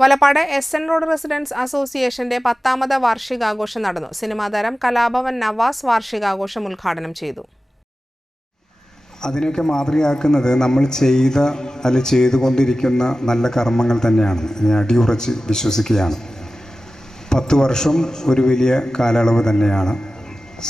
Valappad S N road residents അസോസിയേഷന്റെ പത്താമത് വാർഷികാഘോഷം നടന്നു. സിനിമാതാരം കലാഭവൻ നവാസ് വാർഷികാഘോഷം ഉദ്ഘാടനം ചെയ്തു. അതിനെയൊക്കെ മാതൃകയാക്കുന്നത് നമ്മൾ ചെയ്ത അല്ലെ ചെയ്തുകൊണ്ടിരിക്കുന്ന നല്ല കർമ്മങ്ങൾ തന്നെയാണ്. ഞാൻ അടിയുറച്ച് വിശ്വസിക്കുകയാണ്. പത്ത് വർഷം ഒരു വലിയ കാലയളവ് തന്നെയാണ്.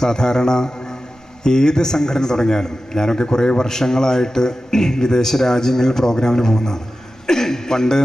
സാധാരണ ഏത് സംഘടന തുടങ്ങിയാലും ഞാനൊക്കെ കുറേ വർഷങ്ങളായിട്ട് വിദേശ രാജ്യങ്ങളിൽ പ്രോഗ്രാമിന് പോകുന്നതാണ്. പണ്ട്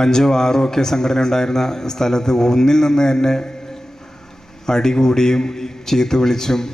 അഞ്ചോ ആറോ ഒക്കെ സംഘടന ഉണ്ടായിരുന്ന സ്ഥലത്ത് ഒന്നിൽ നിന്ന് തന്നെ അടികൂടിയും ചീത്ത വിളിച്ചും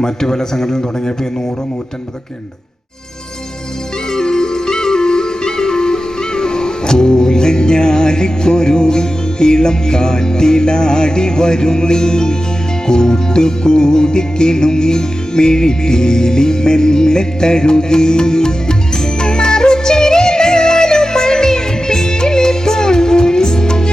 മറ്റു പല സംഘടനകളും തുടങ്ങിയപ്പോൾ നൂറോ നൂറ്റൻപതൊക്കെ ഉണ്ട്. പൂലഞ്ഞാലിക്കൊരുവി ഇളം കാറ്റിലാടി വരും നീ. കൂട്ടുകൂടിക്കിണുങ്ങി മിഴിപ്പീലി മെല്ലെ തഴുകി.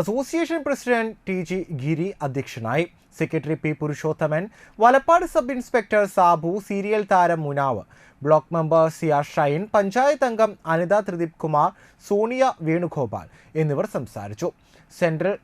Association president T G Giri അധ്യക്ഷനായി. Secretary P Purushothaman Valappad sub inspector Sabu serial താരം മുനാവ്. ബ്ലോക്ക് മെമ്പർ സിയ ഷൈൻ പഞ്ചായത്ത് അംഗം അനിത ത്രിദീപ് കുമാർ സോണിയ വേണുഗോപാൽ എന്നിവർ സംസാരിച്ചു. സെൻട്രൽ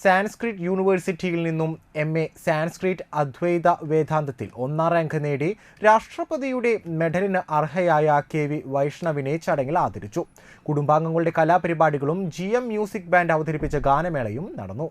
സാൻസ്ക്രിറ്റ് യൂണിവേഴ്സിറ്റിയിൽ നിന്നും എം എ സാൻസ്ക്രിറ്റ് അദ്വൈത വേദാന്തത്തിൽ ഒന്നാം റാങ്ക് നേടി രാഷ്ട്രപതിയുടെ മെഡലിന് അർഹയായ കെ വി വൈഷ്ണവിനെ ചടങ്ങിൽ ആദരിച്ചു. കുടുംബാംഗങ്ങളുടെ കലാപരിപാടികളും ജി എം മ്യൂസിക് ബാൻഡ് അവതരിപ്പിച്ച ഗാനമേളയും നടന്നു.